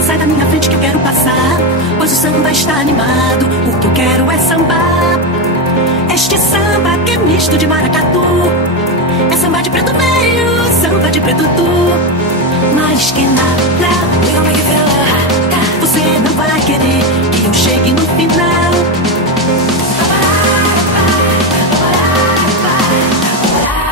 Sai da minha frente que eu quero passar, pois o samba está animado. O que eu quero é sambar. Este samba que é misto de maracatu. É samba de preto meio, samba de preto tu. Mas que nada, não, não, não,